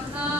ください。